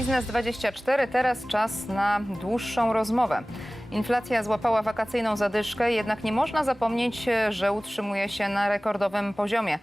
Biznes 24, teraz czas na dłuższą rozmowę. Inflacja złapała wakacyjną zadyszkę, jednak nie można zapomnieć, że utrzymuje się na rekordowym poziomie.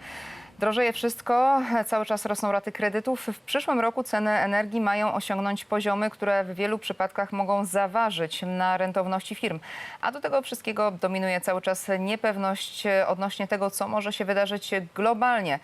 Drożeje wszystko, cały czas rosną raty kredytów. W przyszłym roku ceny energii mają osiągnąć poziomy, które w wielu przypadkach mogą zaważyć na rentowności firm. A do tego wszystkiego dominuje cały czas niepewność odnośnie tego, co może się wydarzyć globalnie,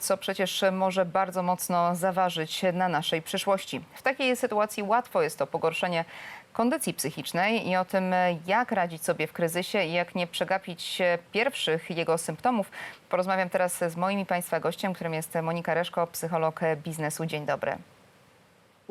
co przecież może bardzo mocno zaważyć na naszej przyszłości. W takiej sytuacji łatwo jest to pogorszenie kondycji psychicznej i o tym, jak radzić sobie w kryzysie i jak nie przegapić pierwszych jego symptomów, porozmawiam teraz z moim i Państwa gościem, którym jest Monika Reszko, psycholog biznesu. Dzień dobry.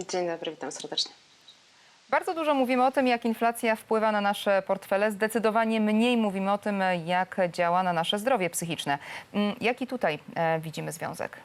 Dzień dobry, witam serdecznie. Bardzo dużo mówimy o tym, jak inflacja wpływa na nasze portfele. Zdecydowanie mniej mówimy o tym, jak działa na nasze zdrowie psychiczne. Mm, Jaki tutaj e, widzimy związek?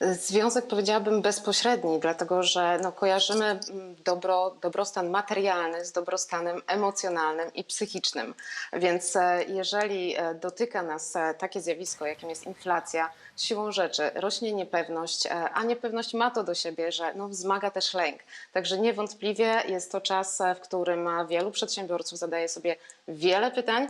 Związek powiedziałabym bezpośredni, dlatego że no, kojarzymy mm, dobro, dobrostan materialny z dobrostanem emocjonalnym i psychicznym. Więc e, jeżeli e, dotyka nas e, takie zjawisko, jakim jest inflacja, siłą rzeczy rośnie niepewność, a niepewność ma to do siebie, że no, wzmaga też lęk. Także niewątpliwie jest to czas, w którym wielu przedsiębiorców zadaje sobie wiele pytań,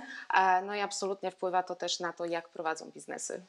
no i absolutnie wpływa to też na to, jak prowadzą biznesy.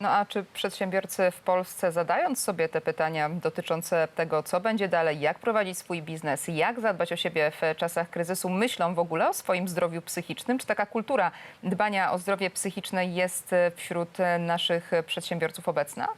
No a czy przedsiębiorcy w Polsce zadając sobie te pytania dotyczące tego, co będzie dalej, jak prowadzić swój biznes, jak zadbać o siebie w czasach kryzysu, myślą w ogóle o swoim zdrowiu psychicznym? Czy taka kultura dbania o zdrowie psychiczne jest wśród naszych przedsiębiorców obecna?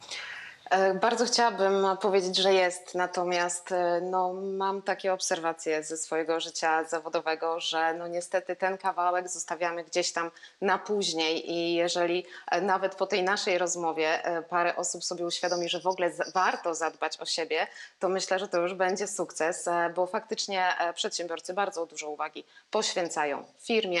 E, Bardzo chciałabym powiedzieć, że jest, natomiast e, no, mam takie obserwacje ze swojego życia zawodowego, że no, niestety ten kawałek zostawiamy gdzieś tam na później i jeżeli e, nawet po tej naszej rozmowie parę osób sobie uświadomi, że w ogóle warto zadbać o siebie, to myślę, że to już będzie sukces, bo faktycznie przedsiębiorcy bardzo dużo uwagi poświęcają firmie,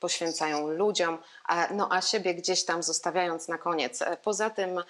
poświęcają ludziom, no a siebie gdzieś tam zostawiając na koniec. Poza tym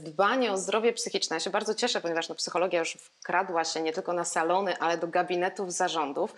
dbanie o zdrowie psychiczne, ja się bardzo cieszę, ponieważ no, psychologia już wkradła się nie tylko na salony, ale do gabinetów zarządów,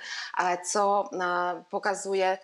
co e, pokazuje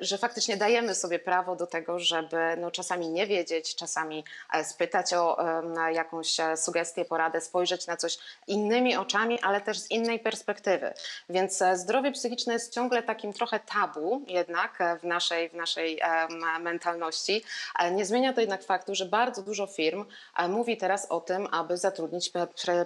że faktycznie dajemy sobie prawo do tego, żeby no, czasami nie wiedzieć, czasami e, spytać o e, jakąś e, sugestię, poradę, spojrzeć na coś innymi oczami, ale też z innej perspektywy. Więc e, zdrowie psychiczne jest ciągle takim trochę tabu jednak e, w naszej, w naszej e, mentalności. E, Nie zmienia to jednak faktu, że bardzo dużo firm e, mówi teraz o tym, aby zatrudnić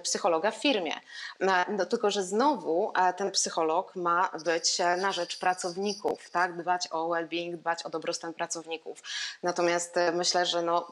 psychologa w firmie. E, No, tylko, że znowu e, ten psycholog ma być e, na rzecz pracowników, tak? Dbać o well-being, dbać o dobrostan pracowników. Natomiast e, myślę, że no,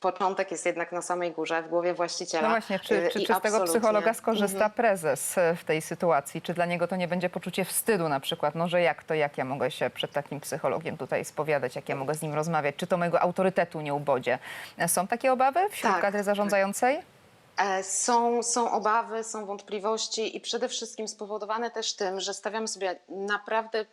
początek jest jednak na samej górze, w głowie właściciela. No właśnie, czy, E, czy, czy z tego psychologa skorzysta Mhm. prezes e, w tej sytuacji? Czy dla niego to nie będzie poczucie wstydu na przykład? No, że jak to, jak ja mogę się przed takim psychologiem tutaj spowiadać, jak ja mogę z nim rozmawiać? Czy to mojego autorytetu nie ubodzi? E, Są takie obawy wśród Tak, kadry zarządzającej? E, Są, są obawy, są wątpliwości i przede wszystkim spowodowane też tym, że stawiamy sobie naprawdę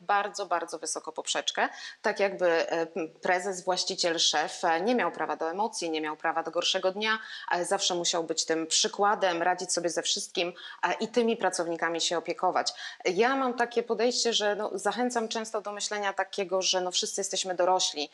bardzo, bardzo wysoko poprzeczkę. Tak jakby e, prezes, właściciel, szef e, nie miał prawa do emocji, nie miał prawa do gorszego dnia, zawsze musiał być tym przykładem, radzić sobie ze wszystkim i tymi pracownikami się opiekować. Ja mam takie podejście, że no, zachęcam często do myślenia takiego, że no, wszyscy jesteśmy dorośli,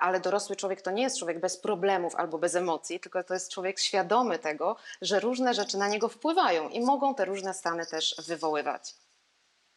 ale dorosły człowiek to nie jest człowiek bez problemów albo bez emocji, tylko to jest człowiek świadomy tego, że różne rzeczy na niego wpływają i mogą te różne stany też wywoływać.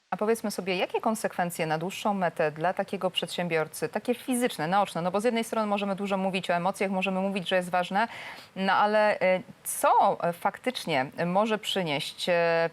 A powiedzmy sobie, jakie konsekwencje na dłuższą metę dla takiego przedsiębiorcy, takie fizyczne, naoczne, no bo z jednej strony możemy dużo mówić o emocjach, możemy mówić, że jest ważne, no ale e, co e, faktycznie może przynieść e,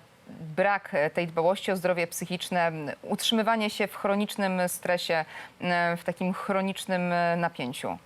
brak e, tej dbałości o zdrowie psychiczne, utrzymywanie się w chronicznym stresie, m, w takim chronicznym e, napięciu?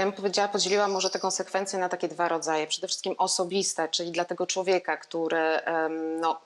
Ja bym powiedziała, podzieliła może te konsekwencje na takie dwa rodzaje. Przede wszystkim osobiste, czyli dla tego człowieka, który no,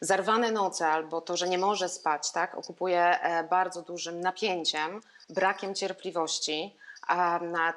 zarwane noce albo to, że nie może spać, tak, okupuje e, bardzo dużym napięciem, brakiem cierpliwości,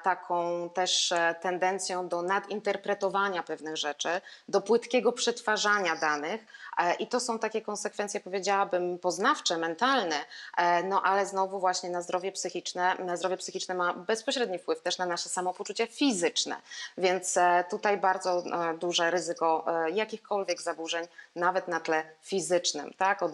taką też e, tendencją do nadinterpretowania pewnych rzeczy, do płytkiego przetwarzania danych. E, I to są takie konsekwencje, powiedziałabym, poznawcze, mentalne, e, no ale znowu właśnie na zdrowie psychiczne. Na zdrowie psychiczne ma bezpośredni wpływ też na nasze samopoczucie fizyczne, więc tutaj bardzo duże ryzyko jakichkolwiek zaburzeń, nawet na tle fizycznym, tak? od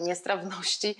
niestrawności,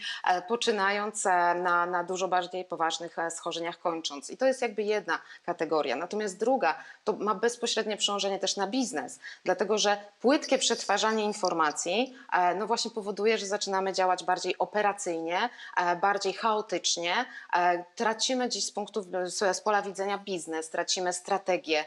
poczynając na, na dużo bardziej poważnych schorzeniach kończąc. I to jest jakby jedna kategoria. Natomiast druga to ma bezpośrednie przełożenie też na biznes, dlatego że płytkie przetwarzanie informacji e, no właśnie powoduje, że zaczynamy działać bardziej operacyjnie, e, bardziej chaotycznie, e, tracimy dziś z punktu z, pola widzenia biznes, tracimy strategię.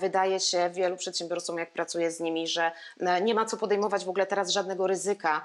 Wydaje się wielu przedsiębiorcom, jak pracuję z nimi, że nie ma co podejmować w ogóle teraz żadnego ryzyka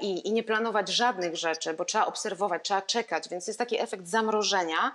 i, i nie planować żadnych rzeczy, bo trzeba obserwować, trzeba czekać, więc jest taki efekt zamrożenia,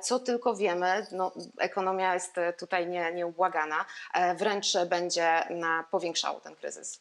co tylko wiemy, no, ekonomia jest e, tutaj nie, nieubłagana, e, wręcz będzie powiększało ten kryzys.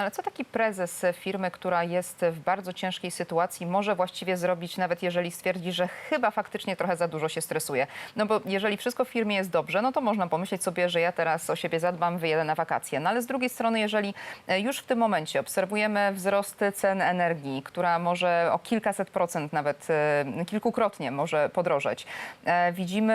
Ale co taki prezes firmy, która jest w bardzo ciężkiej sytuacji, może właściwie zrobić, nawet jeżeli stwierdzi, że chyba faktycznie trochę za dużo się stresuje? No bo jeżeli wszystko w firmie jest dobrze, no to można pomyśleć sobie, że ja teraz o siebie zadbam, wyjedę na wakacje. No ale z drugiej strony, jeżeli e, już w tym momencie obserwujemy wzrost cen energii, która może o kilkaset procent, nawet e, kilkukrotnie może podrożeć, e, widzimy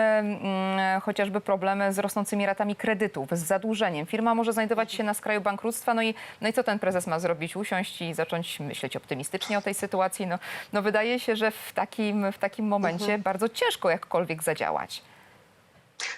mm, chociażby problemy z rosnącymi ratami kredytów, z zadłużeniem. Firma może znajdować się na skraju bankructwa, no i, no i co ten prezes ma zrobić? Usiąść i zacząć myśleć optymistycznie o tej sytuacji? No, no wydaje się, że w takim, w takim momencie bardzo ciężko jakkolwiek zadziałać.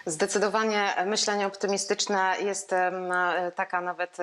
Zdecydowanie myślenie optymistyczne jest e, taka nawet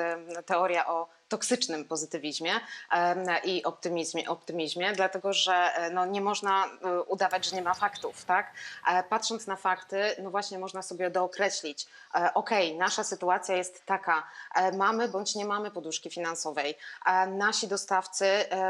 teoria o toksycznym pozytywizmie i optymizmie, optymizmie dlatego że e, no, nie można e, udawać, że nie ma faktów. Tak? E, Patrząc na fakty, no właśnie można sobie dookreślić, okej, nasza sytuacja jest taka, mamy bądź nie mamy poduszki finansowej, nasi dostawcy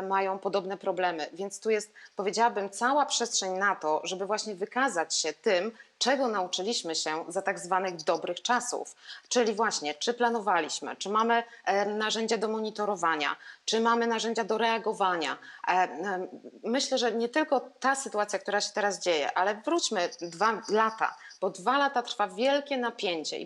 mają podobne problemy, więc tu jest, powiedziałabym, cała przestrzeń na to, żeby właśnie wykazać się tym, czego nauczyliśmy się za tak zwanych dobrych czasów. Czyli właśnie, czy planowaliśmy, czy mamy e, narzędzia do monitorowania, czy mamy narzędzia do reagowania. E, e, Myślę, że nie tylko ta sytuacja, która się teraz dzieje, ale wróćmy dwa lata, bo dwa lata trwa wielkie napięcie i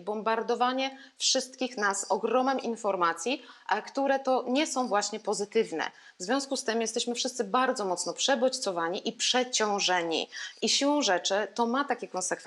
bombardowanie wszystkich nas ogromem informacji, które to nie są właśnie pozytywne. W związku z tym jesteśmy wszyscy bardzo mocno przebodźcowani i przeciążeni. I siłą rzeczy to ma takie konsekwencje,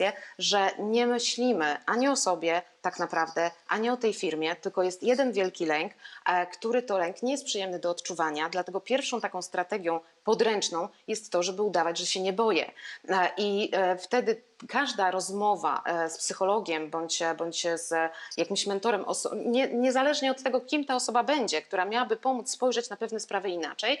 że nie myślimy ani o sobie tak naprawdę, ani o tej firmie, tylko jest jeden wielki lęk, e, który to lęk nie jest przyjemny do odczuwania, dlatego pierwszą taką strategią podręczną jest to, żeby udawać, że się nie boję. E, I e, wtedy każda rozmowa e, z psychologiem bądź, bądź z jakimś mentorem, nie, niezależnie od tego, kim ta osoba będzie, która miałaby pomóc spojrzeć na pewne sprawy inaczej,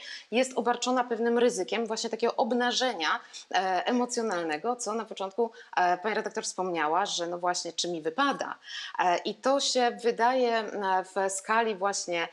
jest obarczona pewnym ryzykiem właśnie takiego obnażenia e, emocjonalnego, co na początku e, pani redaktor wspomniała, że no właśnie, czy mi wypada. E, I to się wydaje e, w skali właśnie e,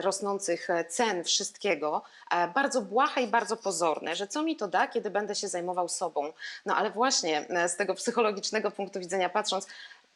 rosnących cen wszystkiego e, bardzo błahe i bardzo pozorne, że co mi to da, kiedy będę się zajmował sobą. No ale właśnie e, z tego psychologicznego punktu widzenia patrząc,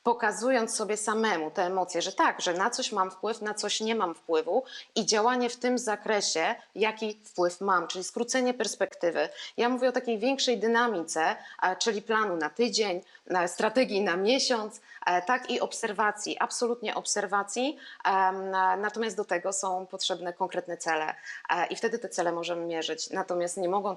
pokazując sobie samemu te emocje, że tak, że na coś mam wpływ, na coś nie mam wpływu i działanie w tym zakresie, jaki wpływ mam, czyli skrócenie perspektywy. Ja mówię o takiej większej dynamice, e, czyli planu na tydzień, na strategii na miesiąc, e, tak i obserwacji, absolutnie obserwacji. Na- Natomiast do tego są potrzebne konkretne cele e, i wtedy te cele możemy mierzyć. Natomiast nie mogą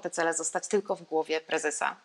te cele zostać tylko w głowie prezesa.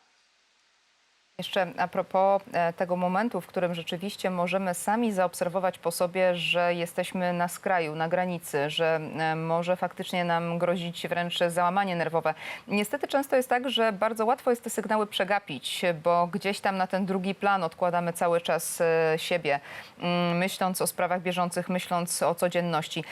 Jeszcze a propos e, tego momentu, w którym rzeczywiście możemy sami zaobserwować po sobie, że jesteśmy na skraju, na granicy, że e, może faktycznie nam grozić wręcz załamanie nerwowe. Niestety często jest tak, że bardzo łatwo jest te sygnały przegapić, bo gdzieś tam na ten drugi plan odkładamy cały czas e, siebie, mm, myśląc o sprawach bieżących, myśląc o codzienności.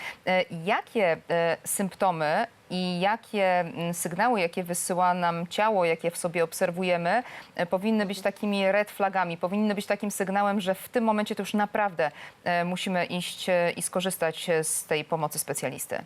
Jakie symptomy i jakie mm, sygnały, jakie wysyła nam ciało, jakie w sobie obserwujemy, e, powinny być takimi red flagami, powinny być takim sygnałem, że w tym momencie to już naprawdę e, musimy iść e, i skorzystać z tej pomocy specjalisty.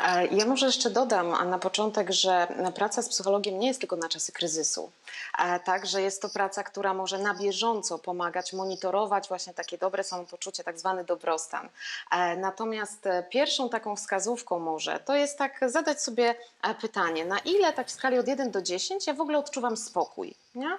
E, Ja może jeszcze dodam na początek, że praca z psychologiem nie jest tylko na czasy kryzysu. E, Tak, że jest to praca, która może na bieżąco pomagać monitorować właśnie takie dobre samopoczucie, tak zwany dobrostan. E, Natomiast pierwszą taką wskazówką może to jest tak zadać sobie pytanie, na ile tak w skali od 1 do 10 ja w ogóle odczuwam spokój. Nie?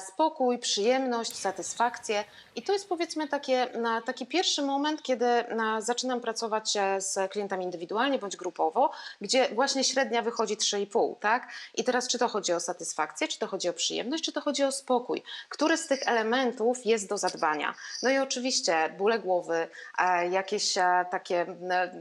Spokój, przyjemność, satysfakcję. I to jest powiedzmy takie, taki pierwszy moment, kiedy na, zaczynam pracować e, z klientami indywidualnie bądź grupowo, gdzie właśnie średnia wychodzi 3,5. Tak? I teraz czy to chodzi o satysfakcję, czy to chodzi o przyjemność, czy to chodzi o spokój? Który z tych elementów jest do zadbania? No i oczywiście bóle głowy, e, jakieś e, takie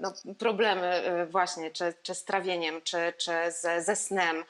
no, problemy e, właśnie, czy, czy z trawieniem, czy, czy ze, ze snem.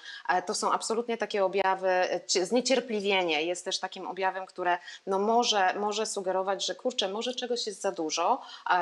To są absolutnie takie objawy zniecierpliwienie jest też takim objawem, które no może, może sugerować, że kurczę, może czegoś jest za dużo,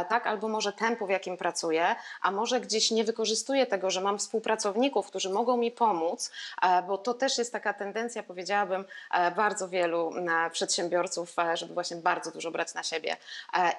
tak, albo może tempo, w jakim pracuję, a może gdzieś nie wykorzystuję tego, że mam współpracowników, którzy mogą mi pomóc, e, bo to też jest taka tendencja, powiedziałabym, e, bardzo wielu e, przedsiębiorców, żeby właśnie bardzo dużo brać na siebie.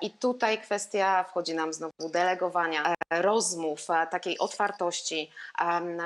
I tutaj kwestia wchodzi nam znowu delegowania, rozmów, takiej otwartości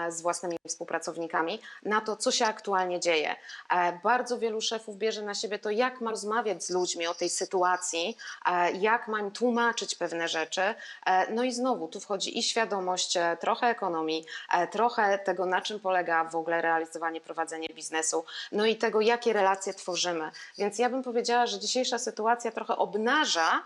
z własnymi współpracownikami na to, co się aktualnie dzieje. E, Bardzo wielu szefów bierze na siebie to, jak ma rozmawiać z ludźmi o tej sytuacji, e, jak ma im tłumaczyć pewne rzeczy. E, No i znowu tu wchodzi i świadomość trochę ekonomii, trochę tego, na czym polega w ogóle realizowanie, prowadzenie biznesu, no i tego, jakie relacje tworzymy. Więc ja bym powiedziała, że dzisiejsza sytuacja trochę obnaża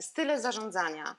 style zarządzania,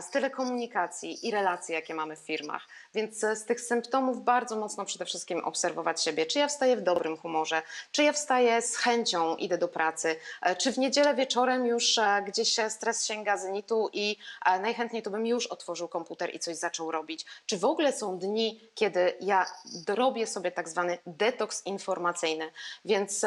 style komunikacji i relacje, jakie mamy w firmach. Więc z tych symptomów bardzo mocno przede wszystkim obserwować siebie. Czy ja wstaję w dobrym humorze, czy ja wstaję z chęcią, idę do pracy, e, czy w niedzielę wieczorem już e, gdzieś e, stres sięga zenitu i najchętniej to bym już otworzył komputer i coś zaczął robić. Czy w ogóle są dni, kiedy ja robię sobie tak zwany detoks informacyjny. Więc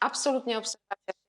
absolutnie obserwacja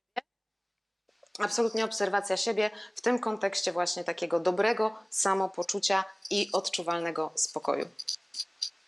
Absolutnie obserwacja siebie w tym kontekście właśnie takiego dobrego samopoczucia i odczuwalnego spokoju.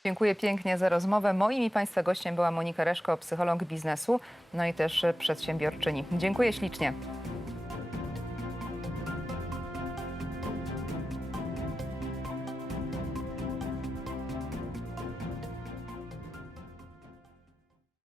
Dziękuję pięknie za rozmowę. Moim i Państwa gościem była Monika Reszko, psycholog biznesu, no i też przedsiębiorczyni. Dziękuję ślicznie.